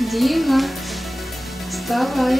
Діма, вставай.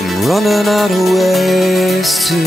I'm running out of ways to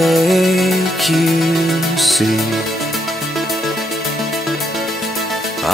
make you see.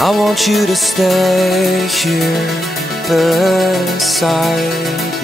I want you to stay here beside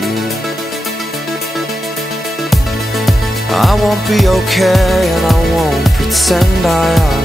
me. I won't be okay and I won't pretend I am.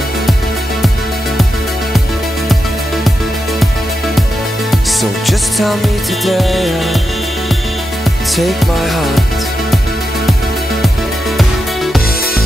So just tell me today and take my hand.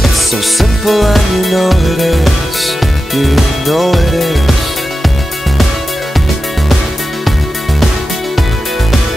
It's so simple and you know it is. You know it is.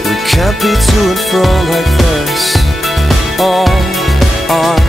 We can't be to and fro like this all our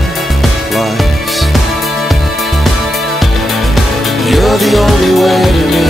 to me.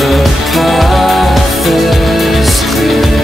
The path is clear.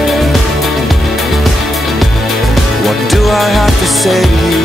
What do I have to say to you?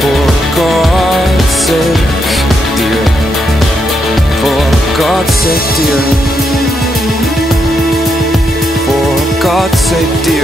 For God's sake, dear. For God's sake, dear. For God's sake, dear.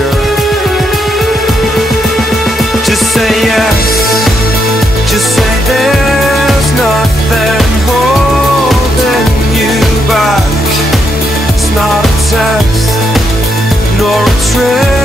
Nor